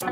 An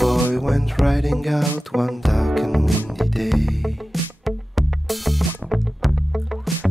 boy went riding out one dark and windy day.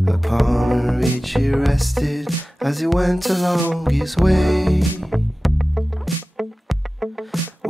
Upon a ridge he rested as he went along his way.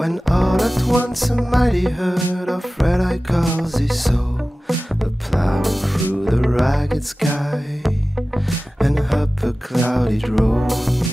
When all at once a mighty herd of red-eyed cows he saw, plowing through the ragged sky and up a cloudy road.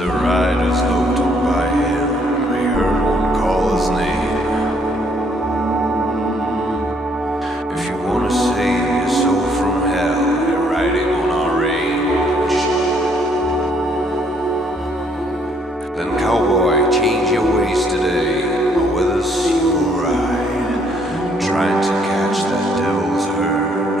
Trying to catch that devil's herd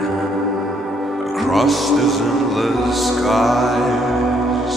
across those endless skies.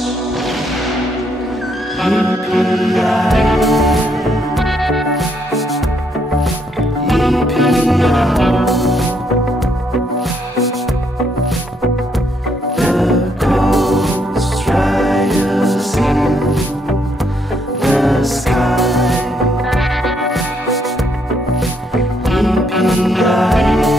The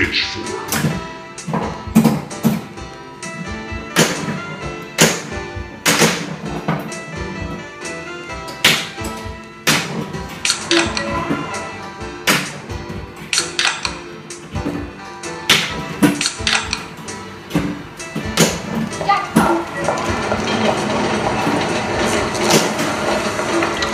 You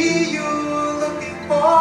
Me you're looking for?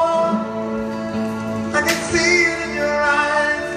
I can see it in your eyes.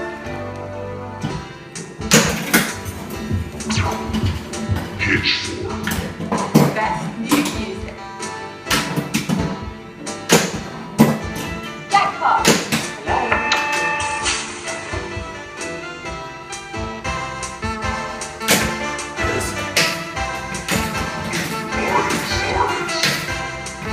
Best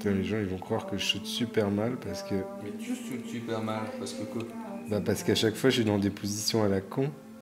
Putain, les gens ils vont croire que je saute super mal parce que Mais tu sautes super mal parce que quoi? Bah parce qu'à chaque fois je suis dans des positions à la con